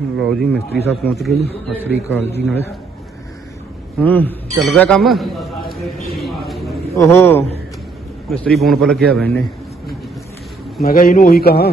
ਲਓ ਜੀ ਮਿਸਤਰੀ ਸਾਹਿਬ ਪਹੁੰਚ ਗਏ ਜੀ। ਸਤਿ ਸ੍ਰੀ ਅਕਾਲ ਜੀ ਨਾਲੇ। ਹੂੰ ਚੱਲ ਪਿਆ ਕੰਮ? ਓਹੋ ਮਿਸਤਰੀ ਫੋਨ ਪਰ ਲੱਗਿਆ ਵਾ ਇਹਨੇ। ਮੈਂ ਕਿਹਾ ਇਹਨੂੰ ਉਹੀ ਕਹਾ।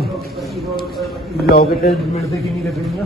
ਲੌਕਟ ਮਿੰਟ ਤੇ ਕਿੰਨੀ ਲੱਗਣੀ ਆ?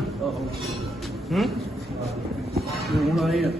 ਹੂੰ? ਹੁਣ ਆਏ ਆ।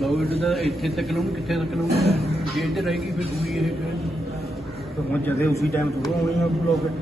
ਲੋਡ ਦਾ ਇੱਥੇ ਤੱਕ ਨੂੰ ਕਿੱਥੇ ਤੱਕ ਨੂੰ? ਜੇ ਤੇ ਰਹੇਗੀ ਫਿਰ ਦੂਈ ਇਹ ਤੇ ਹੁਣ ਜਦੇ ਉਸੇ ਟਾਈਮ ਤੋਂ ਹੋਣੀ ਆ ਲੌਕਟ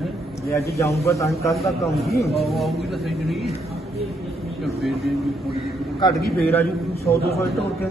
ਹੈ? ਜੇ ਅੱਜ ਜਾਊਂਗਾ ਤਾਂ ਕੱਲ ਤੱਕ ਆਉਂਗੀ। ਆਉਗੀ ਤਾਂ ਸਹੀ ਨਹੀਂ? ਚਲ ਫੇਰ ਜੇ ਜੀ ਥੋੜੀ ਜਿਹੀ ਘਟ ਗਈ ਫੇਰ ਆ ਜੂ 100 200 ਇੱਟ ਹੋਰ ਕੇ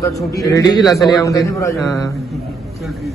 ਤਾਂ ਛੋਟੀ ਰੇਹੜੀ 'ਚ ਲੱਦ ਲਿਆਉਂਗੇ। ਹਾਂ ਹਾਂ। ਚਲ ਠੀਕ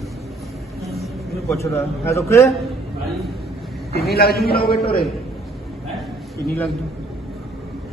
ਇਹਨੂੰ ਪੁੱਛਦਾ ਹੈ ਦੁੱਖੇ ਕਿੰਨੀ ਲੱਗ ਜੂਗੀ ਲੌਕਟ ਹੋਰੇ ਕਿੰਨੀ ਲੱਗ ਜੂ?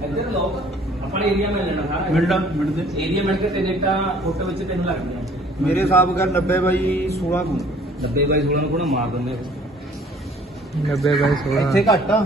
ਇੱਧਰ ਲੋਕ ਆਪਣਾ ਏਰੀਆ ਮਿਲ ਜਾਣਾ ਸਾਰਾ। ਮਿਲਣਾ ਮਿਲਦੇ ਏਰੀਆ ਮਿਲ ਕੇ ਤਿੰਨ ਇੱਟਾਂ ਫੁੱਟ ਵਿੱਚ ਤੈਨੂੰ ਲੱਗਦੀਆਂ। ਮੇਰੇ ਹਿਸਾਬ ਕਰ 90 ਬਾਈ 16 ਕੁ। 90 ਬਾਈ 16 ਨੂੰ ਕੋਣਾ ਮਾਰ ਦਿੰਦੇ 90 ਬਾਈ 16 ਇੱਥੇ ਘੱਟ ਆ।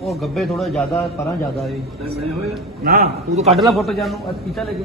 ਉਹ ਗੱਬੇ ਥੋੜਾ ਜ਼ਿਆਦਾ ਪਰਾਂ ਜ਼ਿਆਦਾ ਏ। ਤਾਂ ਨਾ ਤੂੰ ਤਾਂ ਕੱਢ ਲੈ ਫੁੱਟ ਜਾਨ ਨੂੰ। ਪੀਤਾ ਲੈ ਕੇ।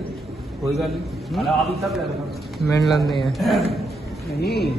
ਕੋਈ ਗੱਲ ਨਹੀਂ ਹਲਾ ਆ ਵੀ ਤਾਂ ਪਿਆ ਰਿਹਾ ਮਿਲ ਲੈਂਦੇ ਆ। ਨਹੀਂ।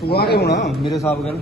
16 ਕੇ ਹੋਣਾ ਮੇਰੇ ਹਿਸਾਬ ਕਰ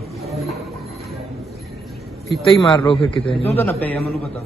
ਕੀਤਾ ਹੀ ਮਾਰ ਲਓ ਫਿਰ ਕਿਤੇ ਨਹੀਂ। ਤਾਂ 90 ਆ ਮੈਨੂੰ ਪਤਾ।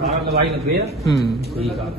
ਸਾਰਾ ਲਵਾਈ ਲੱਗੇ ਆ। ਹੂੰ। ਠੀਕ ਆ।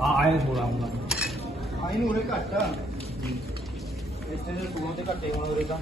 ਆ ਆਏ 16 ਹੁੰਦਾ ਆਈ ਨੂੰ ਉਰੇ ਘੱਟ ਆ। ਇੱਥੇ ਦੇ 16 ਤੇ ਘੱਟੇ ਹੋਣ ਉਰੇ ਤਾਂ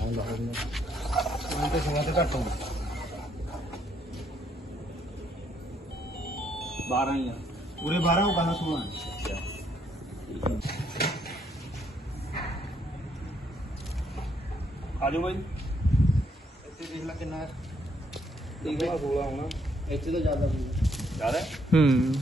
ਹੁਣ ਤੇ 16 ਤੇ ਘੱਟ ਹੋਣ 12 ਹੀ ਆ ਉਰੇ 12 ਉਹ 12 16 ਆ ਜਾਓ ਬਾਈ ਇੱਥੇ ਦੇਖ ਲੈ ਕਿੰਨਾ ਹੈ ਠੀਕ ਹੈ 16 ਹੋਣਾ ਇੱਥੇ ਤਾਂ ਜ਼ਿਆਦਾ ਹੋਊਗਾ ਜ਼ਿਆਦਾ ਹੂੰ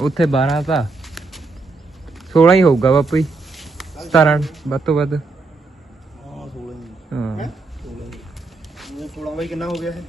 ਉੱਥੇ 12 ਤਾਂ 16 ਹੀ ਹੋਊਗਾ ਬਾਪੂ ਜੀ 17 ਵੱਧ ਤੋਂ ਵੱਧ। ਹਾਂ 16 ਹੀ। ਹਾਂ। ਹੈ? 16 ਹੀ 16 ਬਾਈ ਕਿੰਨਾ ਹੋ ਗਿਆ ਇਹ?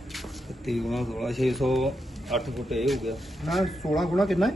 30 ਗੁਣਾ 16 608 ਫੁੱਟ ਇਹ ਹੋ ਗਿਆ। ਨਾ 16 ਗੁਣਾ ਕਿੰਨਾ ਹੈ?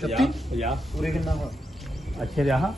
36 50 ਉਰੇ ਕਿੰਨਾ ਹੋਇਆ ਅੱਛੇ ਰਿਹਾ।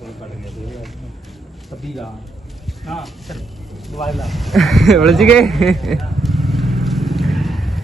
ਹੁਣ ਕੱਢ ਗਿਆ ਤੇ ਸੱਬੀ ਦਾ ਹਾਂ ਦਵਾਈ ਲਾ। ਉਲਝ ਗਏ?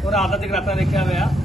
ਉਹ ਰਾਤ ਦਾ ਜਗਰਾਤਾ ਦੇਖਿਆ ਹੋਇਆ।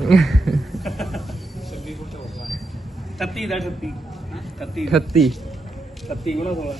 36 ਦਾ 38 38 38 38 ਗੁਣਾ 16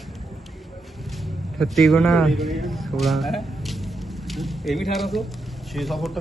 38 ਗੁਣਾ 16 ਹੈ? ਇਹ ਵੀ 1800 600 ਫੁੱਟ।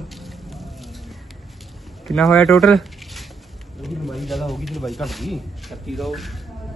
ਕਿੰਨਾ ਹੋਇਆ ਟੋਟਲ ਉਹਦੀ ਲੰਬਾਈ ਜ਼ਿਆਦਾ ਹੋ ਗਈ ਤੇ ਲੰਬਾਈ ਘੱਟ ਗਈ। 38 ਦਾ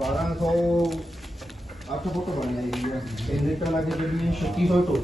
1200 8 ਫੁੱਟ ਬਣ ਜਾਏਗੀ ਇਹਨੇ ਤਾਂ ਲੱਗੇ ਜਿਹੜੀ 3600 ਟੋ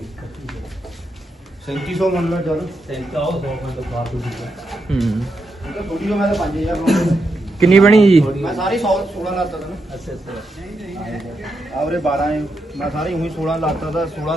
3700 ਮੰਨ ਲਾ ਚੱਲ। ਸੈਂਟਾ ਉਹ 100 ਮਿੰਟ ਬਾਅਦ ਤੋਂ ਦਿੱਤਾ ਹੂੰ। ਇਹ ਤਾਂ ਥੋੜੀ ਮੈਂ ਤਾਂ 5000 ਲਾਉਂਦਾ। ਕਿੰਨੀ ਬਣੀ ਜੀ? ਮੈਂ ਸਾਰੀ 100 16 ਲਾਤਾ ਤਾ ਨਾ ਅੱਛਾ। ਅੱਛਾ ਆਵਰੇ 12 ਹੈ ਮੈਂ ਸਾਰੀ ਉਹੀ 16 ਲਾਤਾ ਤਾਂ 16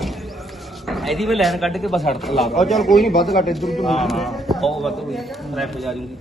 ਇਹਦੀ ਵੀ ਲਾਈਨ ਕੱਢ ਕੇ ਬਸ ਹਟ ਲਾ ਉਹ ਚੱਲ ਕੋਈ ਨਹੀਂ ਵੱਧ ਘੱਟ ਇੱਧਰ ਉੱਧਰ ਹਾਂ ਉਹ ਵੱਧ ਹੋਈ ਰੈਪ ਜਾ ਜੂਗੀ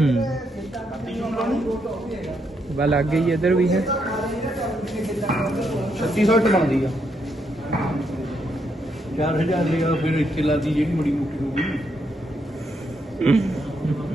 ਹੂੰ। ਬਾ ਲੱਗ ਗਈ ਇੱਧਰ ਵੀ ਹੈ। 3600 ਟ ਬਣਦੀ ਆ। 4000 ਲਿਆ ਫਿਰ ਇੱਥੇ ਲਾਦੀ ਜਿਹੜੀ ਬੜੀ ਮੁੱਠੀ ਹੋ ਗਈ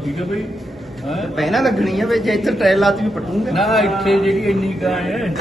ਠੀਕ ਹੈ ਬਈ? ਹਾਂ ਪਹਿਨਾ ਲੱਗਣੀ ਆ ਵਿੱਚ ਇੱਥੇ ਟ੍ਰੇਲ ਲਾਤੀ ਵੀ ਪਟੂਗੇ। ਨਾ ਇੱਥੇ ਜਿਹੜੀ ਇੰਨੀ ਕਾ ਹੈ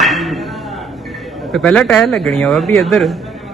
ਤੇ ਪਹਿਲਾਂ ਟਾਇਰ ਲੱਗਣੀ ਆ ਬਾਬੀ ਇੱਧਰ।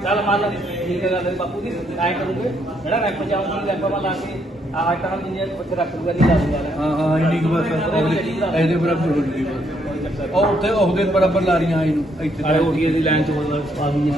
ਚੱਲ ਮੰਨ ਲੈ ਠੀਕ ਹੈ ਗੱਲ ਬਾਪੂ ਦੀ ਐ ਕਰੂਗੇ ਜਿਹੜਾ ਰੈਪ ਜਾਊਗੀ ਰੈਪ ਵਾਲਾ ਲਾ ਕੇ ਆ ਆਈਟਮ ਜਿੰਨੇ ਉੱਥੇ ਰੱਖ ਲੂਗਾ ਨਹੀਂ ਲਾ ਦੂੰਗਾ। ਹਾਂ ਹਾਂ ਇੰਨੀ ਕੁ ਬਸ ਉਹਦੇ- ਇਹਦੇ ਬਰਾਬਰ ਹੋ ਜੂਗੀ ਬਸ ਉਹ ਉੱਥੇ ਉਹਦੇ ਬਰਾਬਰ ਲਾ ਰਹੀਆਂ ਇਹਨੂੰ ਇੱਥੇ ਆਲੇ ਓਟੀਏ ਦੀ ਲਾਈਨ ਚ ਹੋਰ ਪਾ ਦੂੰਗੀ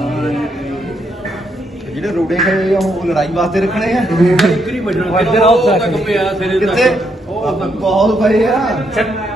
ਜਿਹੜੇ ਰੋੜੇ ਖੜੇ ਆ ਉਹ ਲੜਾਈ ਵਾਸਤੇ ਰੱਖਣੇ ਆ। ਇੱਕ ਨਹੀਂ ਵੱਜਣਾ। ਇੱਧਰ ਆਓ ਪਿਆ ਸਿਰੇ ਤੱਕ। ਬਹੁਤ ਪਏ ਆ।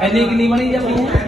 ਇੰਨੀ ਕਿੰਨੀ ਬਣੀ ਜਾਂਦੀ ਹੈ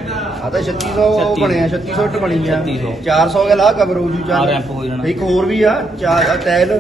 ਆ ਤਾਂ 3600 36 ਬਣਿਆ 3600 ਟ ਬਣੀ ਆ। 3600 400 ਦਾ ਲਾ ਕਵਰ ਹੋ ਜੂ ਆ ਚੱਲ ਰੈਂਪ ਹੋ ਜਾਣਾ ਇੱਕ ਹੋਰ ਵੀ ਆ ਚਾਰ ਆ ਟਾਇਲ।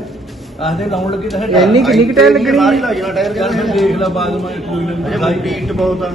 ਆਹਦੇ ਲਾਉਣ ਲੱਗੇ ਤਾਂ ਇੰਨੀ ਕਿੰਨੀ ਕੁ ਟਾਇਰ ਲੱਗਣੀ? ਸਾਰੀ ਲੱਗ ਜਾਣਾ ਟਾਇਰ ਚੱਲ ਮੈਂ ਦੇਖ ਲਾ ਬਾਅਦ ਮੈਂ ਕੋਈ ਅਜੇ ਨਾ ਮੋਟੀ ਇੱਟ ਬਹੁਤ ਆ।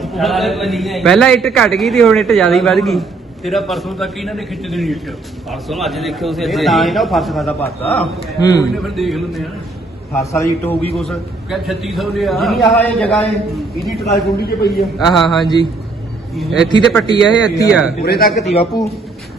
ਪਹਿਲਾਂ ਇੱਟ ਘਟ ਗਈ ਤੇ ਹੁਣ ਇੱਟ ਜ਼ਿਆਦਾ ਹੀ ਵੱਧ ਗਈ। ਤੇਰਾ ਪਰਸੋਂ ਤੱਕ ਇਹਨਾਂ ਨੇ ਖਿੱਚ ਦੇਣੀ ਇੱਟ। ਪਰਸੋਂ ਅੱਜ ਦੇਖਿਓ ਤੁਸੀਂ ਇਹ ਇੱਥੇ। ਤਾਂ ਇਹਨਾਂ ਫਰਸ਼ ਖਾਦਾ ਪਾਤਾ ਕੋਈ ਹੂੰ। ਨਾ ਫਿਰ ਦੇਖ ਲੈਂਦੇ ਆ। ਫਰਸ਼ ਵਾਲੀ ਇੱਟ ਹੋਊਗੀ ਕੁਛ। ਕਹਿ 3600 ਲਿਆ ਜਿਹਨੀ ਆਹ ਇਹ ਜਗ੍ਹਾ ਹੈ ਇਹਦੀ ਟਰਾਈ ਗੁੰਡੀ 'ਚ ਪਈ ਆ ਆ ਹਾਂ ਹਾਂ ਜੀ। ਇੱਥੇ ਤੇ ਪੱਟੀ ਆ ਇਹ ਇੱਥੇ ਆ। ਉਰੇ ਤੱਕ ਤੀ ਬਾਪੂ।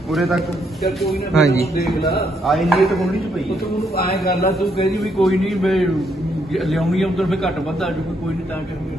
ਉਰੇ ਤੱਕ। ਚੱਲ ਕੋਈ ਨਾ ਹਾਂਜੀ। ਫਿਰ ਦੇਖ ਲਾ। ਆ ਇੰਨੀ ਇੱਟ ਗੁੰਡੀ 'ਚ ਪਈ ਉਹ ਆ ਤੂੰ ਉਹਨੂੰ ਐਂ ਕਰ ਲਾ ਤੂੰ ਕਹਿੰਦੀ ਵੀ ਕੋਈ ਨਹੀਂ ਮੈਂ ਲਿਆਉਣੀ ਆ ਉਧਰ ਫਿਰ ਘੱਟ ਵੱਧ ਆ ਜੂਗਾ ਕੋਈ ਨਹੀਂ ਤਾਂ ਕਰਾਂਗੇ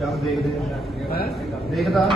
ਚੱਲ ਦੇਖਦੇ ਆ ਹੈ? ਦੇਖਦਾ।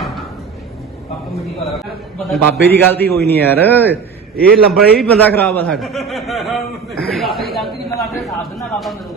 ਆਪਾਂ ਮਿੱਟੀ ਬਾਬੇ ਦੀ ਗਲਤੀ ਕੋਈ ਨਹੀਂ ਯਾਰ। ਇਹ ਲੰਬੜਾ ਵੀ ਬੰਦਾ ਖਰਾਬ ਆ ਸਾਡਾ।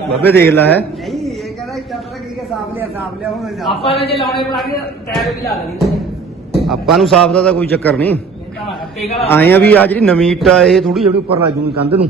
ਬਾਬਾ ਦੇਖ ਲੈ ਹੈ। ਨਹੀਂ ਇਹ ਕਹਿੰਦਾ ਇੱਦਾਂ ਪਤਾ ਕੀ ਕਿ ਸਾਫ਼ ਲਿਆ ਸਾਫ਼ ਲਿਆ ਹੁਣ ਆਪਾਂ ਨੇ ਜੇ ਲਾਉਣੇ ਬਣਾ ਕੇ ਟਾਇਰ ਵੀ ਲਾ ਲੈਣੀ ਆਪਾਂ ਨੂੰ ਸਾਫ਼ ਦਾ ਤਾਂ ਕੋਈ ਚੱਕਰ ਨਹੀਂ। ਆਏ ਆ ਵੀ ਆ। ਜਿਹੜੀ ਨਵੀਂ ਇੱਟ ਆ ਇਹ ਥੋੜੀ ਜਿਹੀ ਉੱਪਰ ਲੱਗ ਜੂਗੀ ਕੰਧ ਨੂੰ।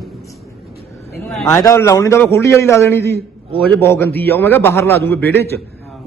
ਆਏ ਤਾਂ ਲਾਉਣੀ ਤਾਂ ਖੁੱਲੀ ਵਾਲੀ ਲਾ ਦੇਣੀ ਸੀ। ਉਹ ਅਜੇ ਬਹੁਤ ਗੰਦੀ ਆ। ਉਹ ਮੈਂ ਕਿਹਾ ਬਾਹਰ ਲਾ ਦੂੰਗੇ ਵਿਹੜੇ 'ਚ।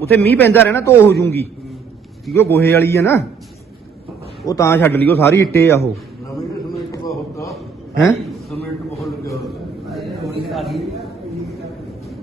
ਉੱਥੇ ਮੀਂਹ ਪੈਂਦਾ ਰਹਿਣਾ ਧੋ ਹੋ ਜੂਗੀ। ਕਿਉਂਕਿ ਉਹ ਗੋਹੇ ਵਾਲੀ ਆ ਨਾ। ਉਹ ਤਾਂ ਛੱਡ ਲਈ ਉਹ ਸਾਰੀ ਇੱਟੇ ਆ ਉਹ। ਹੈ? ਥੋੜੀ ਕਰਾ ਦੀ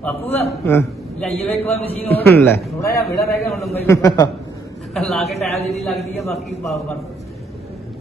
ਬਾਪੂ ਦਾ ਹਾਂ। ਜਾਈਏ ਵੇ ਇੱਕ ਵਾਰ ਮਸ਼ੀਨ ਹੋਰ। ਲੈ। ਥੋੜਾ ਜਿਹਾ ਵਿਹੜਾ ਰਹਿ ਗਿਆ ਹੁਣ ਲੰਬਾਈ ਲਾ ਕੇ ਟਾਇਰ ਜਿਹੜੀ ਲੱਗਦੀ ਆ ਬਾਕੀ ਪਾਵ ਕਰ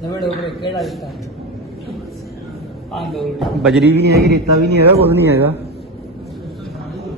ਨਵੇਂ ਡੋਬਰੇ ਕਿਹੜਾ ਦਿੱਤਾ? ਪੰਜ ਦੋ ਬਜਰੀ ਵੀ ਨਹੀਂ ਹੈਗੀ ਰੇਤਾ ਵੀ ਨਹੀਂ ਹੈਗਾ ਕੁਝ ਨਹੀਂ ਹੈਗਾ।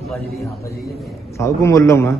ਬਜਰੀ ਹਾਂ ਬਜਰੀ ਹੈ ਸਭ ਕੁ ਮੁੱਲ ਆਉਣਾ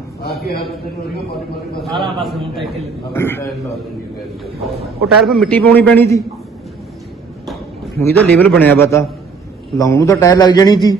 ਸਾਰਾ ਬਸ ਹੁਣ ਟੈਕ ਉਹ ਟਾਇਰ 'ਤੇ ਮਿੱਟੀ ਪਾਉਣੀ ਪੈਣੀ ਸੀ। ਉਹੀ ਤਾਂ ਲੈਵਲ ਬਣਿਆ ਪਤਾ ਲਾਉਣ ਨੂੰ ਤਾਂ ਟਾਇਰ ਲੱਗ ਜਾਣੀ ਸੀ।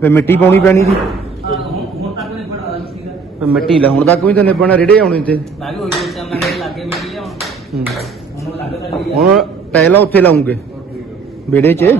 ਫੇ ਮਿੱਟੀ ਪਾਉਣੀ ਪੈਣੀ ਸੀ। ਹੁਣ ਹੁਣ ਤੱਕ ਨਹੀਂ ਬੜਾ ਰਹਾ ਸੀਗਾ ਫੇ ਮਿੱਟੀ ਲਾ ਹੁਣ ਤੱਕ ਵੀ ਤਾਂ ਨਿਪਣਾ ਰੇੜੇ ਆਉਣੇ ਤੇ। ਮੈਂ ਵੀ ਉਹੀ ਸੋਚਿਆ ਮੈਂ ਕਿਹਾ ਲੱਗੇ ਮਿਲੀ ਆ ਹੁਣ ਲੱਗਦਾ ਵੀ ਹੁਣ ਟਾਇਲਾਂ ਉੱਥੇ ਲਾਉਂਗੇ। ਵਿਹੜੇ 'ਚ।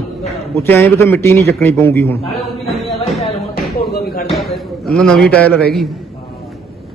ਉੱਥੇ ਆਏ ਵੀ ਤਾਂ ਮਿੱਟੀ ਨਹੀਂ ਚੱਕਣੀ ਪਊਗੀ ਹੁਣ। ਨਾਲੇ ਉਹ ਵੀ ਨਹੀਂ ਆ ਬਾਈ ਟਾਇਰ ਹੁਣ ਘੋਲੂਗਾ ਵੀ ਖੜਦਾ ਫਿਰ ਉਹਨਾਂ ਨਵੀਂ ਟਾਇਲ ਰਹਿ ਗਈ।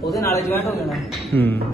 ਉਹਦੇ ਨਾਲ ਜੁਆਇੰਟ ਹੋ ਜਾਣਾ। ਹੂੰ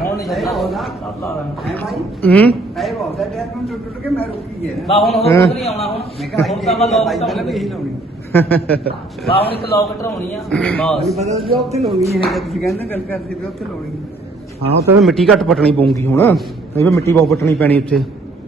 ਹੁਣ ਨਹੀਂ ਜਾਂਦਾ ਸਭ ਲਾ ਦਾਂਗੇ ਹੈ? ਭਾਈ ਹੂੰ ਐ ਬਹੁਤ ਹੈ ਟੈਪ ਨੂੰ ਟੁੱਟ ਟੁੱਟ ਕੇ ਮੈਂ ਰੁਕੀ ਗਿਆ। ਬਾ ਹੁਣ ਹੋਰ ਕੁਝ ਨਹੀਂ ਆਉਣਾ ਮੈਂ ਹੁਣ ਕਿਹਾ ਹੁਣ ਤਾਂ ਬਾ ਲੋਕ ਭਾਈ ਪਹਿਲਾਂ ਵੀ ਇਹੀ ਟਾਉਣੀ ਲਾਉਣੀ। ਬਾ ਹੁਣ ਇੱਕ ਲੋਕ ਟਰਾਉਣੀ ਆ। ਨਹੀਂ ਬਸ ਬਦਲ ਜੋ ਉੱਥੇ ਲਾਉਣੀ ਹੈ ਜਦ ਤੁਸੀਂ ਕਹਿੰਦੇ ਗੱਲ ਕਰਦੇ ਪਏ ਉੱਥੇ ਲਾਉਣੀ ਹੈ। ਹਾਂ ਉਹ ਤਾਂ ਫਿਰ ਮਿੱਟੀ ਘੱਟ ਪਟਣੀ ਪਊਗੀ ਹੁਣ। ਨਹੀਂ ਫਿਰ ਮਿੱਟੀ ਬਹੁਤ ਪਟਣੀ ਪੈਣੀ ਉੱਥੇ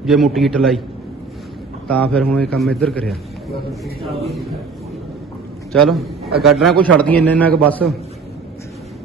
ਜੇ ਮੋਟੀ ਇੱਟ ਲਾਈ। ਤਾਂ ਫਿਰ ਹੁਣ ਇਹ ਕੰਮ ਇੱਧਰ ਕਰਿਆ। ਚਲ ਆ ਗਾਡਰਾਂ ਕੋ ਛੱਡਦੀਆਂ ਇੰਨੇ ਇੰਨਾ ਕਿ ਬਸ।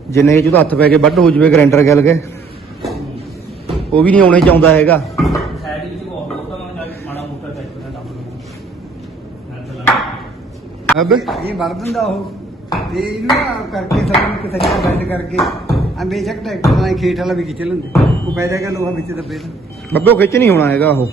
ਜਿੰਨੇ ਚ ਹੱਥ ਪੈ ਕੇ ਵੱਢ ਹੋ ਜਵੇ ਗ੍ਰੈਂਡਰ ਗੱਲ ਗਏ ਉਹ ਵੀ ਨਹੀਂ ਆਉਣੇ ਚਾਹੁੰਦਾ ਹੈਗਾ। ਸਾਈਡ ਵਿੱਚ ਬਹੁਤ ਨੂੰ ਕੇ ਮਾੜਾ ਮੋਟਾ ਟੈਸਟ ਕਰਨਾ ਡੱਬ ਲਓ ਨਾ ਚਲਾ ਅਬ? ਇਹ ਵਰ ਦਿੰਦਾ ਉਹ। ਤੇ ਇਹਨੂੰ ਨਾ ਕਰਕੇ ਸਭ ਨੂੰ ਕਿਸੇ ਤਰ੍ਹਾਂ ਬੈਂਡ ਕਰਕੇ ਆ ਬੇਸ਼ੱਕ ਟਰੈਕਟਰ ਨਾਲ ਖੇਤ ਵਾਲਾ ਵੀ ਖਿੱਚ ਲੈਂਦੇ। ਉਹ ਪੈ ਜਾਏਗਾ ਲੋਹਾ ਵਿੱਚ ਦੱਬੇ ਦਾ ਬੱਬੇ ਖਿੱਚ ਨਹੀਂ ਹੋਣਾ ਹੈਗਾ ਉਹ।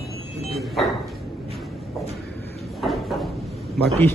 ਬਾਕੀ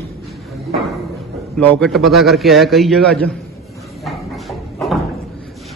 ਲੌਕਟ ਪਤਾ ਕਰਕੇ ਆਇਆ ਕਈ ਜਗ੍ਹਾ ਅੱਜ।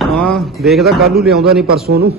ਹਾਂ ਦੇਖਦਾ ਕੱਲ ਨੂੰ ਲਿਆਉਂਦਾ ਨਹੀਂ ਪਰਸੋਂ ਨੂੰ।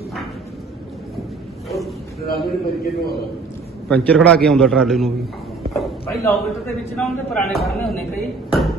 ਪੰਚਰ ਖੜਾ ਕੇ ਆਉਂਦਾ ਟਰਾਲੇ ਨੂੰ ਵੀ। ਭਾਈ ਲੋਕਟ ਦੇ ਵਿੱਚ ਨਾ ਉਹਦੇ ਪੁਰਾਣੇ ਖੜਨੇ ਹੁੰਦੇ ਕਈ।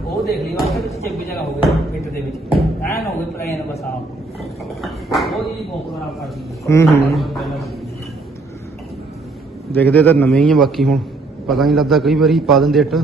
ਉਹ ਦੇਖ ਲਈ ਉਹਦੇ ਵਿੱਚ ਚੰਗੀ ਜਗ੍ਹਾ ਹੋ ਗਈ ਫਿੱਟ ਦੇ ਵਿੱਚ। ਐਨ ਹੋ ਗਏ ਪਲੇਨ ਬਸ ਆਪ ਉਹ ਜੀ ਬਹੁਤ ਖਰਾਬ ਕਰਦੀ ਹੂੰ, ਹੂੰ। ਦੇਖਦੇ ਤਾਂ ਨਵੇਂ ਹੀ ਆ ਬਾਕੀ ਹੁਣ। ਪਤਾ ਨਹੀਂ ਲੱਗਦਾ ਕਈ ਵਾਰੀ ਪਾ ਦਿੰਦੇ ਇੱਟ।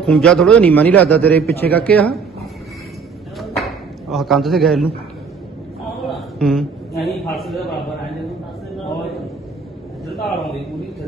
ਉਹ ਖੁੰਜਾ ਥੋੜਾ ਜਿਹਾ ਨੀਮਾ ਨਹੀਂ ਲੱਗਦਾ ਤੇਰੇ ਪਿੱਛੇ ਕਾਕੇ ਆ ਆਹ ਕੰਧ ਤੇ ਗਏ ਨੂੰ। ਹੂੰ। ਨਹੀਂ ਫਸ ਦੇ ਬਰਾਬਰ ਆ ਜਾਂਦੇ ਉਹ ਜੰਦਾਲ ਆਉਂਦੀ ਪੂਰੀ ਉੱਥੇ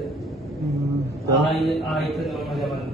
ਆਈ ਆਈ ਤੇ ਲੋਕਾਂ ਦਾ ਬਣ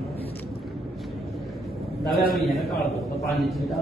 ਦਰਿਆ ਵੀ ਹੈ ਨਾ ਕਾਲ ਤੋਂ। ਪੰਜ ਛੇ ਦਾ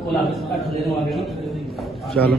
ਉਹ ਲੱਗ ਘੱਟ ਦੇ ਨੂੰ ਆ ਗਿਆ ਨਾ। ਚੱਲ।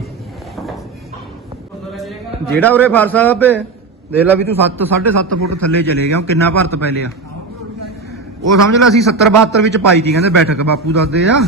ਜਿਹੜਾ ਉਰੇ ਫਰਸ ਆ ਪੇ ਦੇਖ ਲੈ ਵੀ ਤੂੰ 7 7.5 ਫੁੱਟ ਥੱਲੇ ਚਲੇ ਗਿਆ। ਕਿੰਨਾ ਭਰਤ ਪੈ ਲਿਆ। ਉਹ ਸਮਝ ਲੈ ਅਸੀਂ 70 72 ਵਿੱਚ ਪਾਈ ਤੀ ਕਹਿੰਦੇ ਬੈਠਕ ਬਾਪੂ ਦੱਸਦੇ ਆ।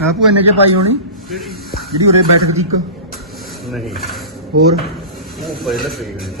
ਬਾਪੂ ਇੰਨੇ ਚ ਪਾਈ ਹੋਣੀ? ਜਿਹੜੀ ਉਰੇ ਬੈਠਕ ਦੀ ਇੱਕ। ਨਹੀਂ। ਹੋਰ? ਉਹ ਪਹਿਲਾਂ ਪਈ ਗਈ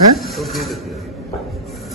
ਹੈ? ਛੋਟੀ ਦਿੱਤੀ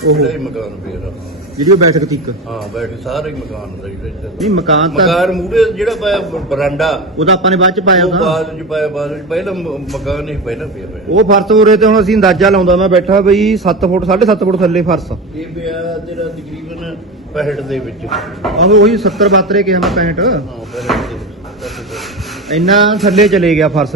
ਉਹ ਮਕਾਨ ਪਿਆ ਜਿਹੜੀ ਉਹ ਬੈਠਕ ਇੱਕ ਹਾਂ ਬੈਠ ਸਾਰੇ ਹੀ ਮਕਾਨ ਦਾ ਨਹੀਂ ਮਕਾਨ ਤਾਂ ਮਕਾਨ ਮੂਰੇ ਜਿਹੜਾ ਪਾਇਆ ਬਰਾਂਡਾ। ਉਹਦਾ ਆਪਾਂ ਨੇ ਬਾਅਦ ਚ ਪਾਇਆ ਉਹ ਤਾਂ ਬਾਅਦ ਚ ਪਾਇਆ ਬਾਅਦ ਚ ਪਹਿਲਾਂ ਮ- ਮਕਾਨ ਹੀ ਪਹਿਲਾਂ ਪਿਆ ਹੋਇਆ। ਉਹ ਫਰਸ ਉਰੇ ਤੇ ਹੁਣ ਅਸੀਂ ਅੰਦਾਜ਼ਾ ਲਾਉਂਦਾ ਮੈਂ ਬੈਠਾ ਬਈ 7 ਫੁੱਟ 7.5 ਫੁੱਟ ਥੱਲੇ ਫਰਸ। ਇਹ ਪਿਆ ਤੇਰਾ ਤਕਰੀਬਨ 65 ਦੇ ਵਿੱਚ। ਆਹੋ ਉਹੀ 70 72 ਕਿਹਾ ਮੈਂ 65 ਹਾਂ 65 ਦੇ ਵਿੱਚ ਇੰਨਾ ਥੱਲੇ ਚਲੇ ਗਿਆ ਫਰਸ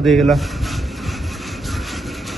ਦੇਖ ਲੈ।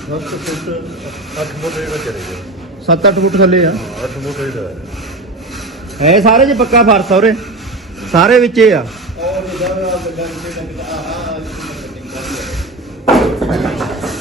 7 ਫੁੱਟ 8 ਫੁੱਟ ਜਿਹੜਾ ਚਲੇ ਗਿਆ। 7-8 ਫੁੱਟ ਥੱਲੇ ਆ। ਹਾਂ 8 ਫੁੱਟ ਇਹਦਾ ਹੈ। ਹੈ ਸਾਰੇ ਚ ਪੱਕਾ ਫਰਸ ਆ ਉਰੇ। ਸਾਰੇ ਵਿੱਚ ਇਹ ਆ।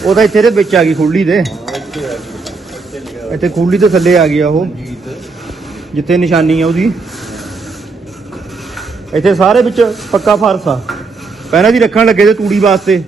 ਉਹ ਤਾਂ ਇੱਥੇ ਦੇ ਵਿੱਚ ਆ ਗਈ ਖੁੱਲੀ ਦੇ। ਇੱਥੇ ਖੁੱਲੀ ਦੇ ਥੱਲੇ ਆ ਗਿਆ ਉਹ। ਜਿੱਥੇ ਨਿਸ਼ਾਨੀ ਆ ਉਹਦੀ। ਇੱਥੇ ਸਾਰੇ ਵਿੱਚ ਪੱਕਾ ਫਰਸ ਆ। ਪਹਿਲਾਂ ਦੀ ਰੱਖਣ ਲੱਗੇ ਤੇ ਤੂੜੀ ਵਾਸਤੇ।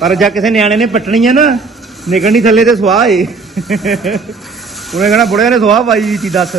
ਪਰ ਜਾਂ ਕਿਸੇ ਨਿਆਣੇ ਨੇ ਪੱਟਣੀ ਆ ਨਾ ਨਿਕਲਣੀ ਥੱਲੇ ਤੇ ਸਵਾਹ ਏ। ਉਹਨੇ ਕਹਣਾ, ਬੁੜਿਆਂ ਨੇ ਸਵਾਹ ਪਾਈ ਵੀ ਸੀ ਦੱਸ।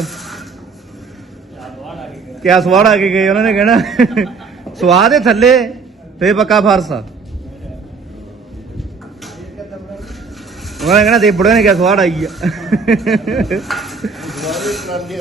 ਕਿਆ ਸਵਾੜ ਆ ਕੇ ਗਏ? ਉਹਨਾਂ ਨੇ ਕਹਿਣਾ ਸਵਾਹ ਦੇ ਥੱਲੇ ਤੇ ਪੱਕਾ ਫਰਸ ਆ। ਉਹਨਾਂ ਨੇ ਕਹਿਣਾ ਦੇ ਬੁੜਿਆਂ ਨੇ ਕਿਆ ਸਵਾੜ ਆਈ ਆ? ਦੁਆਰੇ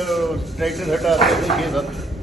ਟਰੈਕਟਰ ਹਟਾ ਕੇ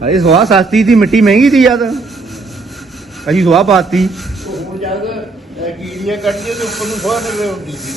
ਅਰੇ ਸਵਾਹ ਸਸਤੀ ਦੀ ਮਿੱਟੀ ਮਹਿੰਗੀ ਸੀ ਯਾਰ। ਅਸੀਂ ਸਵਾਹ ਪਾਤੀ। ਹੁਣ ਜਦ ਲੈ ਕੀੜੀਆਂ ਕੱਢਦੇ ਤੇ ਉੱਪਰ ਨੂੰ ਫੋਰ ਨਿਕਲੇ ਹੁੰਦੀ ਸੀ।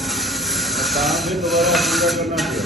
ਤਾਂ ਫਿਰ ਦੁਬਾਰਾ ਪੂਰਾ ਕਰਨਾ ਪਿਆ।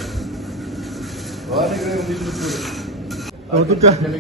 ਫੋਰ ਨਿਕਲੇ ਹੁੰਦੀ ਸੀ ਉੱਪਰ। ਉਹ ਤੂੰ ਚਲੇ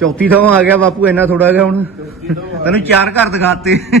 ਚੌਥੀ ਥਾਂ ਆ ਗਿਆ ਬਾਪੂ ਇੰਨਾ ਥੋੜਾ ਗਿਆ ਹੁਣ। ਤੋਂ ਤੈਨੂੰ ਚਾਰ ਘਰ ਦਿਖਾਤੇ। ਚੌਥੀ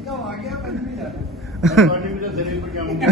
ਤਾਂ ਆ ਗਿਆ ਪੰਜਵੀਂ ਦਾ ਪਾਣੀ ਵੀ ਤਾਂ ਸਿਰੇ ਪਰ ਜਾਊਂਗਾ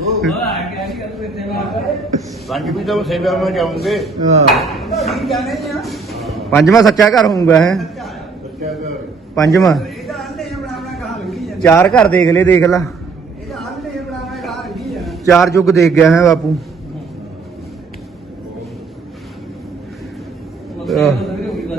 ਉਹ ਆ ਗਿਆ ਜੀ ਇੱਥੇ ਤਾਂ ਸੇਵਾ ਮੈਂ ਜਾਊਂਗੇ। ਹਾਂ। ਪੰਜਵਾਂ ਸੱਚਾ ਘਰ ਹੋਊਗਾ ਹੈ ਬੱਚਾ ਘਰ। ਪੰਜਵਾਂ। ਚਾਰ ਘਰ ਦੇਖ ਲੈ, ਦੇਖ ਲਾ। ਚਾਰ ਯੁੱਗ ਦੇਖ ਗਿਆ ਹੈ ਬਾਪੂ।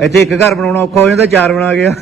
ਇੱਥੇ ਇੱਕ ਘਰ ਬਣਾਉਣਾ ਔਖਾ ਹੋ ਜਾਂਦਾ, ਚਾਰ ਬਣਾ ਗਿਆ।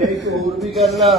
ਇੱਕ ਹੋਰ ਵੀ ਗੱਲ ਆ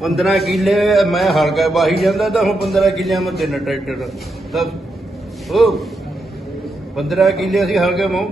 15 ਕਿੱਲੇ, ਮੈਂ ਹਲਕਾ ਕੇ ਬਾਹੀ ਜਾਂਦਾ ਤਾਂ ਹੁਣ 15 ਕਿੱਲੇ ਮੈਂ ਤਿੰਨ ਟਰੈਕਟਰ। ਤਾਂ, ਉਹ 15 ਕਿੱਲੇ ਅਸੀਂ ਹਲਕੇ ਕੇ ਮੌਂ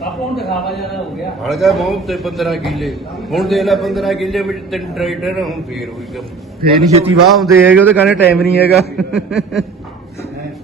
ਬਾਪੂ ਹੁਣ ਦਿਖਾਵਾ ਜ਼ਿਆਦਾ ਹੋ ਗਿਆ। ਕੇ ਮੌਂ ਤੇ 15 ਕਿੱਲੇ। ਹੁਣ ਦੇਖ ਲੈ 15 ਕਿੱਲੇ ਵਿੱਚ ਤਿੰਨ ਟਰੈਕਟਰ ਹੁਣ ਫੇਰ ਹੋਈ ਕੰਮ। ਫੇਰ ਨਹੀਂ ਛੇਤੀ ਵਾਹ ਹੁੰਦੇ ਹੈਗੇ ਉਹਦੇ ਕਾਹਨੇ ਟਾਈਮ ਨਹੀਂ ਹੈਗਾ।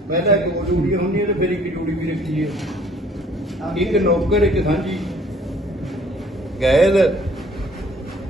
ਪਹਿਲਾਂ ਇੱਕ ਜੋੜੀ ਹੁੰਦੀ ਹੈ ਤੇ ਫਿਰ ਇੱਕ ਜੋੜੀ ਵੀ ਰੱਖੀ ਹੈ। ਇੱਕ ਨੌਕਰ ਇੱਕ ਸਾਂਝੀ। ਗੈਲ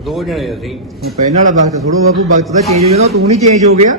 ਦੋ ਜਣੇ ਅਸੀਂ। ਹੁਣ ਪਹਿਲਾਂ ਵਾਲਾ ਵਕਤ ਥੋੜੋ ਬਾਪੂ ਵਕਤ ਤਾਂ ਚੇਂਜ ਹੋ ਜਾਂਦਾ ਤੂੰ ਨਹੀਂ ਚੇਂਜ ਹੋ ਗਿਆ।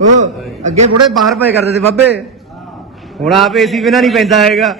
ਉਹ ਅੱਗੇ ਥੋੜੇ ਬਾਹਰ ਪਏ ਕਰਦੇ ਤੇ ਬਾਬੇ। ਹੁਣ ਆਪ ਏਸੀ ਬਿਨਾ ਨਹੀਂ ਪੈਂਦਾ ਹੈਗਾ।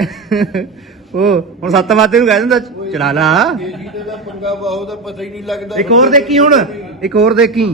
ਉਹ ਹੁਣ ਸੱਤ ਵਾਤੇ ਨੂੰ ਕਹਿ ਦਿੰਦਾ ਚਲਾ ਲਾ। ਏਸੀ ਤੇ ਤਾਂ ਪੰਗਾ ਬਾਹੋ ਦਾ ਪਤਾ ਹੀ ਨਹੀਂ ਲੱਗਦਾ। ਇੱਕ ਹੋਰ ਦੇਖੀ ਹੁਣ ਇੱਕ ਹੋਰ ਦੇਖੀ।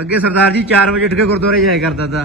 ਅੱਗੇ ਸਰਦਾਰ ਜੀ 4 ਵਜੇ ਉੱਠ ਕੇ ਗੁਰਦੁਆਰੇ ਜਾਇਆ ਕਰਦਾ ਤਾ।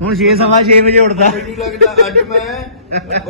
ਹੁਣ 6 ਸਵਾ 6 ਵਜੇ ਉੱਠਦਾ। ਪਤਾ ਹੀ ਨਹੀਂ ਲੱਗਦਾ ਅੱਜ ਮੈਂ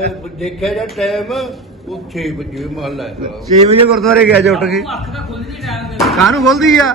ਉਹ ਦੇਖਿਆ ਜਾਂ ਟਾਈਮ ਉਹ 6 ਵਜੇ ਮਹੱਲਾ ਹੈ 6 ਵਜੇ ਗੁਰਦੁਆਰੇ ਗਿਆ ਜੇ ਉੱਠ ਕੇ। ਅੱਖ ਤਾਂ ਖੁੱਲਦੀ ਟਾਈਮ ਦੇ ਕਾਹਨੂੰ ਖੋਲਦੀ ਆ?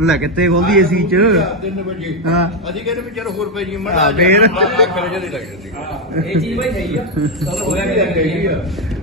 ਲੈ ਕਿੱਥੇ ਖੋਲਦੀ ਏਸੀ ਚ 3 ਵਜੇ। ਹਾਂ। ਅਸੀਂ ਕਹਿੰਦੇ ਵੀ ਚਲੋ ਹੋਰ ਪੈ ਜੀ ਮੈਂ ਹਾਂ, ਫੇਰ? ਰਜਾ ਨਹੀਂ ਲੱਗ ਜਾਂਦੀ। ਇਹ ਚੀਜ਼ ਬਈ ਸਹੀ ਆ। ਚਲੋ ਹੋਇਆ ਉਹਦੀ ਅੱਖ ਹੈਗੀ ਆ।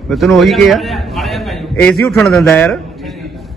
ਮੈਂ ਤੈਨੂੰ ਉਹੀ ਕਿਹਾ। ਮਾੜਾ ਏਸੀ ਉੱਠਣ ਦਿੰਦਾ ਯਾਰ।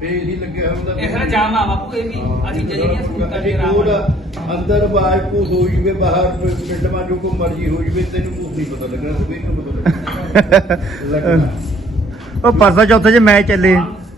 ਫੇਰ ਹੀ ਲੱਗਿਆ ਹੁੰਦਾ। ਇਹ ਸਾਰਾ ਜਾਮ ਆ ਬਾਪੂ ਇਹ ਵੀ ਅਸੀਂ ਜਿਹੜੀਆਂ ਸਹੂਲਤਾਂ ਦੇ ਰਾਮ ਕੋਲ ਅੰਦਰ ਬਾਹਰ ਕੋ ਹੋ ਜਵੇ ਬਾਹਰ ਪਿੰਡ ਮਾ ਜੋ ਕੋ ਮਰਜ਼ੀ ਹੋ ਜਵੇ ਤੈਨੂੰ ਕੁਝ ਨਹੀਂ ਪਤਾ ਲੱਗਣਾ ਸਵੇਰ ਨੂੰ ਪਤਾ ਲੱਗਣਾ। ਉਹ ਪਰਸਾ ਚੌਥੇ ਜੇ ਮੈਚ ਚੱਲੇ।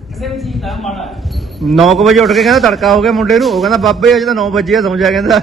ਕਿਸੇ ਵੀ ਚੀਜ਼ ਦਾ ਮਾੜਾ। ਹੈ। 9 ਵਜੇ ਉੱਠ ਕੇ ਕਹਿੰਦਾ ਤੜਕਾ ਹੋ ਗਿਆ ਮੁੰਡੇ ਨੂੰ। ਉਹ ਕਹਿੰਦਾ, ਬਾਬੇ, ਅਜੇ ਤਾਂ 9 ਵਜੇ ਆ ਸੌਂ ਜਾ ਕਹਿੰਦਾ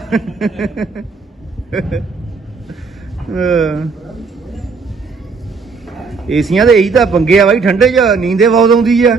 ਏਸੀਆਂ ਦੇ ਇਹੀ ਤਾਂ ਪੰਗੇ ਆ ਬਾਈ, ਠੰਡੇ 'ਚ ਨੀਂਦੇ ਬਹੁਤ ਆਉਂਦੀ ਆ।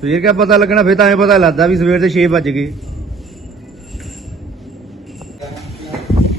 ਫੇਰ ਕਿਆ ਪਤਾ ਲੱਗਣਾ, ਫੇਰ ਤਾਂ ਐ ਪਤਾ ਲੱਗਦਾ ਵੀ ਸਵੇਰ ਦੇ 6 ਵੱਜ ਗਏ।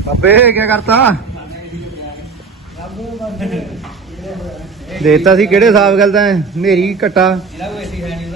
ਬਾਬੇ ਕੀ ਕਰਤਾ? ਦੇਤਾ ਸੀ ਕਿਹੜੇ ਹਿਸਾਬ ਗੱਲ ਤਾਂ ਹਨੇਰੀ, ਘਟਾ। ਇਹਦਾ ਕੋਈ ਏਸੀ ਹੈ ਨਹੀਂ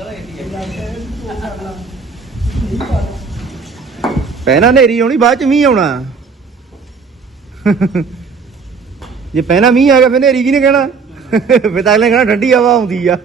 ਪਹਿਲਾਂ ਹਨੇਰੀ ਆਉਣੀ ਬਾਅਦ ਚ ਮੀਂਹ ਆਉਣਾ। ਜੇ ਪਹਿਲਾਂ ਮੀਂਹ ਆ ਗਿਆ ਫਿਰ ਹਨੇਰੀ ਕੀ ਨੇ ਕਹਿਣਾ? ਫਿਰ ਤਾਂ ਅਗਲੇ ਕਹਿਣਾ ਠੰਡੀ ਹਵਾ ਆਉਂਦੀ ਆ।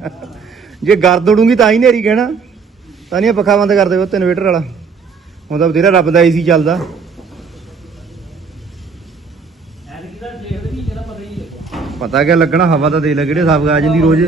ਜੇ ਗਰਦ ਉਡੂਗੀ ਤਾਂ ਹੀ ਹਨੇਰੀ ਕਹਿਣਾ। ਤਾਂ ਨਹੀਂ ਪੱਖਾ ਬੰਦ ਕਰ ਦਿਓ ਇਨਵੇਟਰ ਵਾਲਾ। ਹੁਣ ਤਾਂ ਬਥੇਰਾ ਰੱਬ ਦਾ ਏਸੀ ਚੱਲਦਾ। ਦਾ ਪਤਾ ਕਿਆ ਲੱਗਣਾ ਹਵਾ ਤਾਂ ਦੇ ਲੈ ਕਿਹੜੇ ਹਿਸਾਬ ਆ ਜਾਂਦੀ ਰੋਜ਼।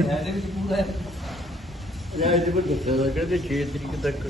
ਕੋਲ ਦੱਸਿਆ ਦਾ ਕਹਿੰਦੇ 6 ਤਰੀਕ ਤੱਕ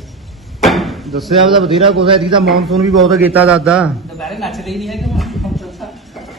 ਦੱਸਿਆ ਉਹਦਾ ਬਥੇਰਾ ਕੁਛ ਐਤਕੀ ਤਾਂ ਮੌਨਸੂਨ ਵੀ ਬਹੁਤ ਕੀਤਾ ਦੱਸਦਾ ਦੁਪਹਿਰੇ ਨੱਚਦੇ ਹੀ ਨਹੀਂ ਹੈਗੇ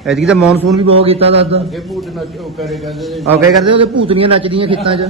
ਐਤਕੀ ਤਾਂ ਮੌਨਸੂਨ ਵੀ ਬਹੁਤ ਕੀਤਾ ਦੱਸਦਾ ਇਹ ਭੂਤ ਨੱਚ ਉਹ ਕਰੇ ਕਹਿੰਦੇ ਆਹ ਕਿਆ ਕਰਦੇ ਉਹਦੇ ਭੂਤਨੀਆਂ ਨੱਚਦੀਆਂ ਖੇਤਾਂ 'ਚ?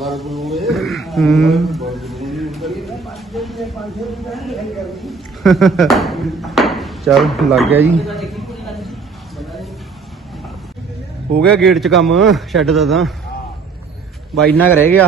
ਬਲੂਏ। ਹੂੰ। ਚੱਲ ਲੱਗ ਗਿਆ ਜੀ। ਹੋ ਗਿਆ ਗੇਟ 'ਚ ਕੰਮ ਸ਼ੈੱਡ ਦਾ ਤਾਂ। ਬਾਈ ਨਾਲ ਰਹਿ ਗਿਆ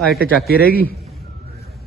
ਆਹ ਇੱਟ ਚੱਕ ਕੇ ਰਹਿ ਗਈ।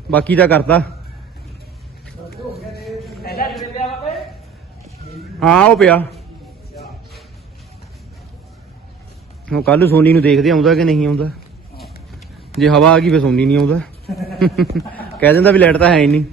ਬਾਕੀ ਤਾਂ ਕਰਤਾ। ਪਹਿਲਾਂ ਹਾਂ ਉਹ ਪਿਆ। ਹੁਣ ਕੱਲ ਸੋਨੀ ਨੂੰ ਦੇਖਦੇ ਆਉਂਦਾ ਕਿ ਨਹੀਂ ਆਉਂਦਾ। ਜੇ ਹਵਾ ਆ ਗਈ ਫੇ ਸੋਨੀ ਨਹੀਂ ਆਉਂਦਾ। ਕਹਿ ਦਿੰਦਾ ਵੀ ਲਾਈਟ ਤਾਂ ਹੈ ਹੀ ਨਹੀਂ।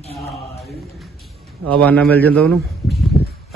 ਆ ਬਾਨਾ ਮਿਲ ਜਾਂਦਾ ਉਹਨੂੰ।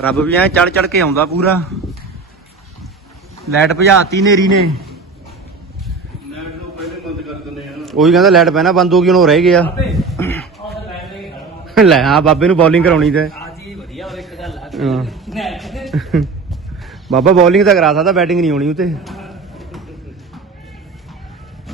ਰੱਬ ਵੀ ਐ ਚੜ ਚੜ ਕੇ ਆਉਂਦਾ ਪੂਰਾ। ਲਾਈਟ ਭਜਾਤੀ ਨੇਰੀ ਨੇ। ਨੈਟ ਨੂੰ ਪਹਿਲੇ ਬੰਦ ਕਰ ਦਿੰਦੇ ਆ। ਉਹੀ ਕਹਿੰਦਾ ਲਾਈਟ ਪੈਣਾ ਬੰਦ ਹੋ ਗਈ ਹੁਣ ਉਹ ਰਹਿ ਗਿਆ। ਉਹ ਲੈ ਆ ਬਾਬੇ ਨੂੰ ਬੌਲਿੰਗ ਕਰਾਉਣੀ ਤੇ। ਆ ਜੀ ਵਧੀਆ ਔਰ ਇੱਕ ਗੱਲ ਆ ਹਾਂ। ਨੈਟ ਬਾਬਾ ਬੌਲਿੰਗ ਤਾਂ ਕਰਾ ਸਕਦਾ ਬੈਟਿੰਗ ਨਹੀਂ ਹੋਣੀ ਉਤੇ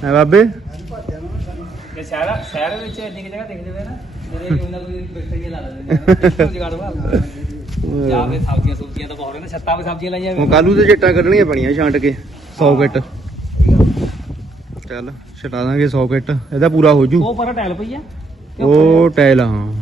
ਹੈ ਬਾਬੇ? ਤੇ ਸ਼ਹਿਰ ਸ਼ਹਿਰ ਵਿੱਚ ਇੰਨੀ ਜਗ੍ਹਾ ਦੇਖਦੇ ਵੇ ਨਾ ਜਿਹੜੇ ਕੋਈ ਨਾ ਕੋਈ ਬੈਠੇ ਲਾ ਲੈਂਦੇ ਨੇ। ਜਗਾੜ ਵਾ ਜਾਂ ਫਿਰ ਸਬਜ਼ੀਆਂ ਸੁਬਜ਼ੀਆਂ ਤਾਂ ਬਹੁਤ ਨੇ ਛੱਤਾਂ 'ਤੇ ਸਬਜ਼ੀਆਂ ਲਾਈਆਂ ਹੁਣ ਕੱਲੂ ਤੇ ਜੱਟਾਂ ਕੱਢਣੀਆਂ ਪਣੀਆਂ ਛਾਂਟ ਕੇ 100 ਕਿੱਟ। ਚੱਲ ਛਟਾ ਦਾਂਗੇ 100 ਕਿੱਟ ਇਹਦਾ ਪੂਰਾ ਹੋ ਜੂ। ਉਹ ਪਰ ਟਾਇਲ ਪਈ ਆ। ਉਹ ਟਾਇਲ ਹਾਂ।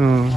ਹਾਂ।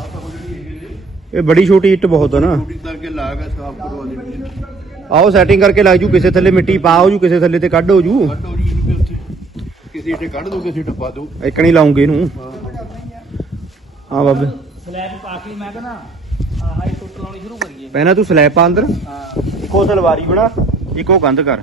ਇਹ ਬੜੀ ਛੋਟੀ ਇੱਟ ਬਹੁਤ ਆ ਨਾ। ਛੋਟੀ ਕਰਕੇ ਲਾ ਆ ਗਿਆ ਸਾਫ਼ ਕਰਵਾ ਦਿੱਤੀ ਆਓ ਸੈਟਿੰਗ ਕਰਕੇ ਲੱਗ ਜੂ ਕਿਸੇ ਥੱਲੇ ਮਿੱਟੀ ਪਾ ਹੋ ਜੂ ਕਿਸੇ ਥੱਲੇ ਤੇ ਕੱਢ ਹੋ ਜੂ। ਕੱਢੋ ਜੀ ਇਹਨੂੰ ਵੀ ਉੱਥੇ। ਕਿਸੇ ਤੇ ਕੱਢ ਦੋ ਕਿਸੇ ਟੱਪਾ ਦੋ। ਇਕਣੀ ਲਾਉਂਗੇ ਇਹਨੂੰ। ਹਾਂ ਬਾਬੇ। ਸਲੈਬ ਪਾ ਕੇ ਮੈਂ ਕਹਿੰਦਾ ਆਹ ਹੀ ਟੁੱਟ ਲਾਉਣੀ ਸ਼ੁਰੂ ਕਰੀਏ। ਪਹਿਲਾਂ ਤੂੰ ਸਲੈਬ ਪਾ ਅੰਦਰ। ਹਾਂ। ਇੱਕੋ ਸਲਵਾਰੀ ਬਣਾ ਇੱਕੋ ਕੰਧ ਕਰ।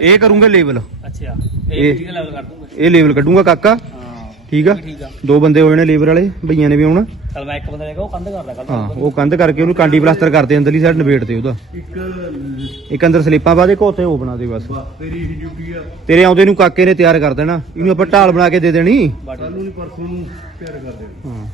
ਇਹ ਕਰੂੰਗੇ ਲੇਬਲ। ਅੱਛਾ। ਇਹ- ਇਹ ਲੈਵਲ ਕਰ ਦੂੰਗਾ। ਇਹ ਲੇਬਲ ਕੱਢੂਗਾ ਕਾਕਾ। ਹਾਂ ਠੀਕ ਆ? ਠੀਕ ਆ। ਦੋ ਬੰਦੇ ਹੋ ਜਾਣੇ ਲੇਬਰ ਵਾਲੇ ਭਈਆਂ ਨੇ ਵੀ ਆਉਣਾ। ਚਲ ਮੈਂ ਇੱਕ ਬੰਦਾ ਲੈ ਕੇ ਉਹ ਕੰਧ ਕਰਦਾ ਕੱਲ ਹਾਂ ਉਹ ਕੰਧ ਕਰਕੇ ਉਹਨੂੰ ਕਾਂਡੀ ਪਲਾਸਟਰ ਕਰਦੇ ਅੰਦਰਲੀ ਸਾਈਡ ਨਿਬੇੜ ਤੇ ਉਹਦਾ। ਇੱਕ ਇੱਕ ਅੰਦਰ ਸਲੀਪਾਂ ਪਾ ਦੇ ਕੋਤੇ ਉਹ ਬਣਾ ਦੇ ਬਸ। ਤੇਰੀ ਇਹ ਡਿਊਟੀ ਆ। ਤੇਰੇ ਆਉਂਦੇ ਨੂੰ ਕਾਕੇ ਨੇ ਤਿਆਰ ਕਰ ਦੇਣਾ। ਇਹਨੂੰ ਆਪਾਂ ਢਾਲ ਬਣਾ ਕੇ ਦੇ ਦੇਣੀ। ਕੱਲ ਨੂੰ ਨਹੀਂ ਪਰਸੋਂ ਨੂੰ ਤਿਆਰ ਕਰ ਦੇ ਹਾਂ।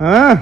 ਹਾਂ।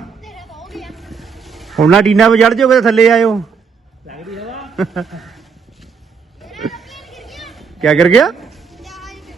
ਹੁਣ ਨਾ ਟੀਨਾ 'ਤੇ ਚੜ ਜਾਓਗੇ ਥੱਲੇ ਆਇਓ। ਲੱਗਦੀ ਹਵਾ? ਕੀ ਕਰ ਗਿਆ?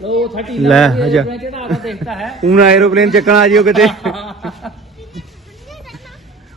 ਲੋ 30 ਲੈ। ਜਿਹੜਾ ਦੇਖਦਾ ਹੈ। ਹੁਣ ਐਰੋਪਲੇਨ ਚੱਕਣ ਆ ਜਿਓ ਕਿਤੇ।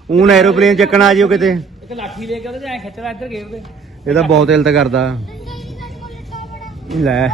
ਹੁਣ ਐਰੋਪਲੇਨ ਚੱਕਣ ਆ ਜਿਓ ਕਿਤੇ। ਇੱਕ ਲਾਠੀ ਲੈ ਕੇ ਉਹਦੇ ਐ ਖਿੱਚਦਾ ਇੱਧਰ ਗੇਰ ਦੇ ਇਹ ਤਾਂ ਬਹੁਤ ਇਲਤ ਕਰਦਾ। ਲੈ।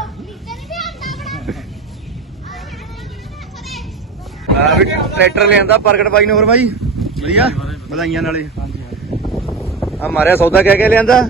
ਆ ਵੀ ਟਰੈਕਟਰ ਲਿਆਂਦਾ ਪ੍ਰਗਟ ਬਾਈ ਨੇ ਹੋਰ ਬਾਈ। ਵਧੀਆ ਵਧਾਈਆਂ ਨਾਲੇ। ਆ ਮਾਰਿਆ ਸੌਦਾ ਕਹਿ ਕੇ ਲਿਆਂਦਾ?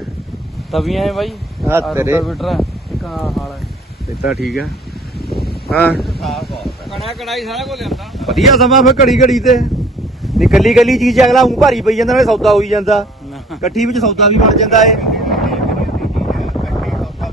ਤਵੀਆਂ ਹੈ ਬਾਈ ਆ ਤੇਰੇ। ਬਿਟਰਾ ਇੱਕ ਹਾਲ ਹੈ। ਠੀਕ ਆ ਹਾਂ। ਕੜਾ ਕੜਾਈ ਸਾਰਾ ਕੋ ਲਿਆਂਦਾ। ਵਧੀਆ ਸਮਾਂ ਫਿਰ ਘੜੀ ਘੜੀ ਤੇ। ਨਹੀਂ ਕੱਲੀ ਕੱਲੀ ਚੀਜ਼ ਅਗਲਾ ਉਂ ਭਾਰੀ ਪਈ ਜਾਂਦਾ ਨਾਲੇ ਸੌਦਾ ਹੋਈ ਜਾਂਦਾ। ਇਕੱਠੀ ਵਿੱਚ ਸੌਦਾ ਵੀ ਬਣ ਜਾਂਦਾ ਏ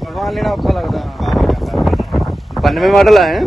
ਸਵਾਲ ਲੈਣਾ ਔਖਾ ਲੱਗਦਾ। 92 ਮਾਡਲ ਆ ਹੈ?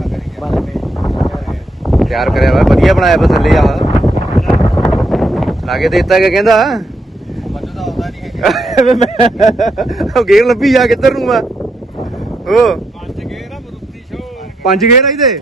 ਤਿਆਰ ਕਰਿਆ ਵਾ ਵਧੀਆ ਬਣਾਇਆ ਵਾ ਥੱਲੇ ਆ ਲਾਗੇ ਦੇਤਾ ਕਿ ਕਹਿੰਦਾ? ਮੈਨੂੰ ਤਾਂ ਆਉਂਦਾ ਨਹੀਂ ਉਹ ਗੇਰ ਲੱਭੀ ਜਾ ਕਿੱਧਰ ਨੂੰ ਆ? ਉਹ ਪੰਜ ਗੇਰ ਆ ਮਰੂਤੀ ਸ਼ੋ ਪੰਜ ਗੇਰ ਆ ਇਹਦੇ?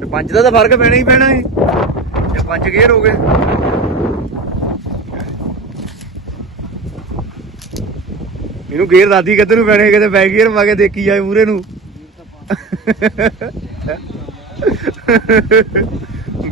ਤੇ ਪੰਜ ਦਾ ਤਾਂ ਫ਼ਰਕ ਪੈਣਾ ਹੀ ਪੈਣਾ ਏ। ਜੇ ਪੰਜ ਗੇਰ ਹੋ ਗਏ। ਇਹਨੂੰ ਗੇਰ ਦਾਦੀ ਕਿੱਧਰ ਨੂੰ ਪੈਣੇ? ਕਿਤੇ ਬੈਕ ਗੇਅਰ ਪਾ ਕੇ ਦੇਖੀ ਜਾਏ ਮੂਰੇ ਨੂੰ।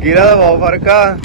ਗੇਰਾ ਦਾ ਬਹੁਤ ਫ਼ਰਕ ਆ।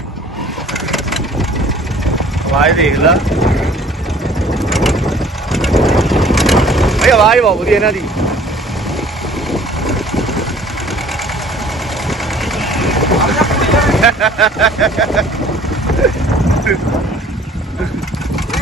ਆਵਾਜ਼ ਦੇਖ ਲਾ। ਓਏ ਆਵਾਜ਼ ਬਹੁਤ ਵਧੀਆ ਇਹਨਾਂ ਦੀ।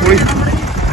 ਪੁਲੀ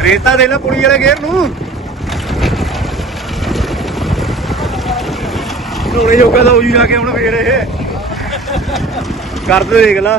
ਰੇਤਾ ਦੇ ਲੈ ਪੁਲੀ ਵਾਲੇ ਗੇਰ ਨੂੰ। ਰੋਣੇ ਜੋਗਾ ਤਾਂ ਹੋ ਜਾ ਕੇ ਹੁਣ ਫੇਰ ਇਹ। ਕਰਦੇ ਦੇਖ ਲਾ।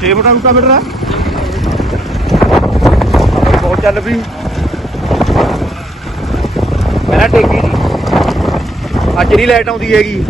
6 ਫੁੱਟਾਂ ਨੂੰ ਮੀਟਰ ਚੱਲ ਪਈ ਪਹਿਲਾਂ ਟੇਕੀ ਸੀ। ਅੱਜ ਨਹੀਂ ਲਾਈਟ ਆਉਂਦੀ ਹੈਗੀ।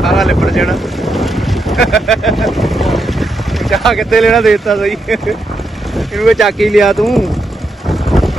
ਸਾਰਾ ਲਿਪੜ ਜਾਣਾ। ਚਾਹ ਕਿੱਥੇ ਲੈਣਾ ਦੇਤਾ ਸਹੀ। ਇਹਨੂੰ ਇਹ ਚੱਕ ਹੀ ਲਿਆ ਤੂੰ।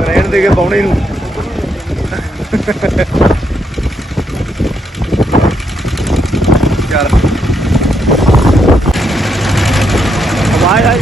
ਰਹਿਣ ਦੇ ਕੇ ਪਾਉਣੇ ਨੂੰ। ਚੱਲ। ਆਵਾਜ਼ ਆਈ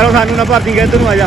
ਕਰੋ ਸਾਨੂੰ ਨਾ ਭਰਦੀ ਗਏ ਤੈਨੂੰ ਆ ਜਾ।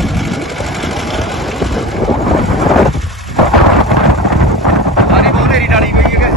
ਸਾਰੀ ਬਹੁਤ ਨੇਰੀ ਡਾਲੀ ਪਈ ਹੈ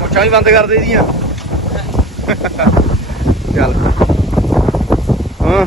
ਮੁੱਛਾਂ ਵੀ ਬੰਦ ਕਰ ਦੇ ਦੀਆਂ ਚੱਲ। ਹਾਂ।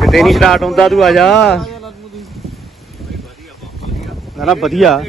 ਕਿਤੇ ਨਹੀਂ ਸਟਾਰਟ ਹੁੰਦਾ ਤੂੰ ਆ ਜਾ। ਨਾ ਨਾ ਵਧੀਆ।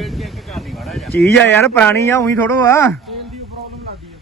ਚੀਜ਼ ਆ ਯਾਰ ਪੁਰਾਣੀ ਆ ਉਹੀ ਥੋੜੋ ਆ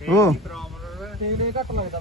ਉਹ ਤੇਲ ਘੱਟ ਲੱਗਦਾ।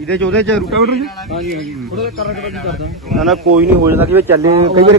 ਇਹਦੇ ਚ ਉਹਦੇ ਚ ਰੂਟਾਵੇਟਰ ਚ ਹਾਂਜੀ ਹਾਂਜੀ। ਕਰਦਾ। ਨਾ ਨਾ ਕੋਈ ਨਹੀਂ ਹੋ ਜਾਂਦਾ ਕਿ ਚੱਲੇ। ਕਈ ਵਾਰ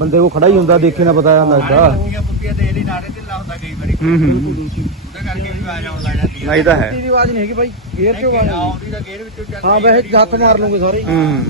ਬੰਦੇ ਕੋ ਖੜਾ ਹੀ ਹੁੰਦਾ ਦੇਖੇ ਨਾ ਪਤਾ ਲੱਗਦਾ। ਪੁੱਪੀਆਂ ਤੇਲ ਹੀ ਨਾੜੇ ਤੇ ਲਾਉਂਦਾ ਕਈ ਵਾਰੀ। ਹੂੰ ਹੂੰ। ਉਹਦੇ ਕਰਕੇ ਵੀ ਆਵਾਜ਼ ਆਉਣ ਲੱਗ ਜਾਂਦੀ ਨਹੀਂ ਤਾਂ ਹੈ। ਦੀ ਆਵਾਜ਼ ਨਹੀਂ ਹੈਗੀ ਬਾਈ ਗੇਅਰ ਚ ਆਵਾਜ਼ ਆਉਂਦੀ। ਆਉਂਦੀ ਤਾਂ ਗੇਰ ਵਿੱਚੋਂ ਚੱਕ ਹਾਂ ਵੈਸੇ ਹੱਥ ਮਾਰ ਲੂੰਗੇ ਸਾਰੇ। ਹੂੰ।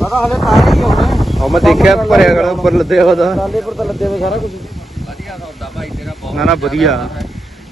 ਪਤਾ ਹਲੇ ਤਾਰ ਹੀ ਆਉਣਾ। ਆ ਮੈਂ ਦੇਖਿਆ ਭਰਿਆ ਗਲਾ ਉੱਪਰ ਲੱਦਿਆ ਉਹਦਾ। ਟਾਲੇ ਪਰ ਤਾਂ ਲੱਦੇ ਹੋਏ ਸਾਰਾ ਕੁਝ ਵਧੀਆ ਸੌਦਾ ਭਾਈ ਤੇਰਾ ਬਹੁਤ ਨਾ ਨਾ ਵਧੀਆ।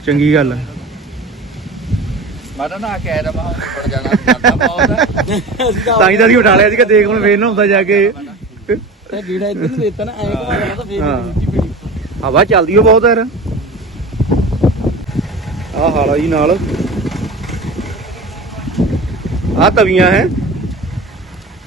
ਚੰਗੀ ਗੱਲ ਮੈਂ ਤਾਂ ਨਾ ਕੇ ਆਇਆ ਮੈਂ ਉੱਪਰ ਜਾਣਾ ਕਰਦਾ ਬਹੁਤ। ਹੈ ਤਾਂ ਹੀ ਤਾਂ ਅਸੀਂ ਉਠਾ ਲਿਆ ਸੀ ਕਿ ਦੇਖ ਹੁਣ ਫੇਰ ਨਾ ਹੁੰਦਾ ਜਾ ਕੇ। ਤੇ ਗੀੜਾ ਇੱਧਰ ਨੂੰ ਦੇਤਾ ਨਾ ਐਂ ਘੁਮਾ ਲੈਣਾ ਤਾਂ ਫੇਰ ਹਾਂ। ਉੱਚੀ ਪੀੜੀ। ਹਵਾ ਚੱਲਦੀ ਓ ਬਹੁਤ ਯਾਰ। ਆਹ ਹਾਲਾ ਜੀ ਨਾਲ। ਆਹ ਤਵੀਆਂ ਹੈ।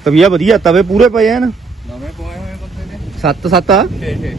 ਤਵੀਆਂ ਵਧੀਆ ਤਵੇ ਪੂਰੇ ਪਏ ਹਨ ਨਵੇਂ ਪੋਏ ਹੋਏ ਬੰਦੇ ਨੇ। 7 7 ਆ। ਛੇ ਛੇ।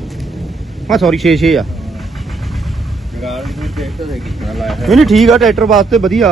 ਹਾਂ ਸੌਰੀ 6 6 ਆ ਗਾਲ ਨੂੰ ਦੇਖ ਤਾਂ ਦੇ ਕਿੰਨਾ ਲਾਇਆ ਹੈ ਨਹੀਂ ਨਹੀਂ ਠੀਕ ਆ ਟਰੈਕਟਰ ਵਾਸਤੇ ਵਧੀਆ।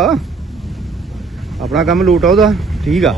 ਆਪਣਾ ਕੰਮ ਲੋਟ ਆ ਉਹਦਾ ਠੀਕ ਆ।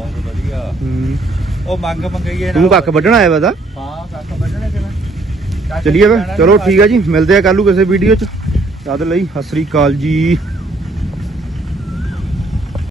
ਉਹ ਮੰਗ ਮੰਗਈਏ ਤੂੰ ਕੱਖ ਵੱਢਣ ਆਇਆ ਵਾ ਤਾਂ ਹਾਂ ਕੱਖ ਵੱਢਣੇ ਕਿਵੇਂ ਚਲਿਏ ਵੇ ਚਲੋ ਠੀਕ ਆ ਜੀ ਮਿਲਦੇ ਆ ਕੱਲੂ ਕਿਸੇ ਵੀਡੀਓ ਚ। ਤਦ ਲਈ ਸਤਿ ਸ੍ਰੀ ਅਕਾਲ ਜੀ।